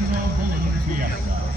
National Balloon Fiesta.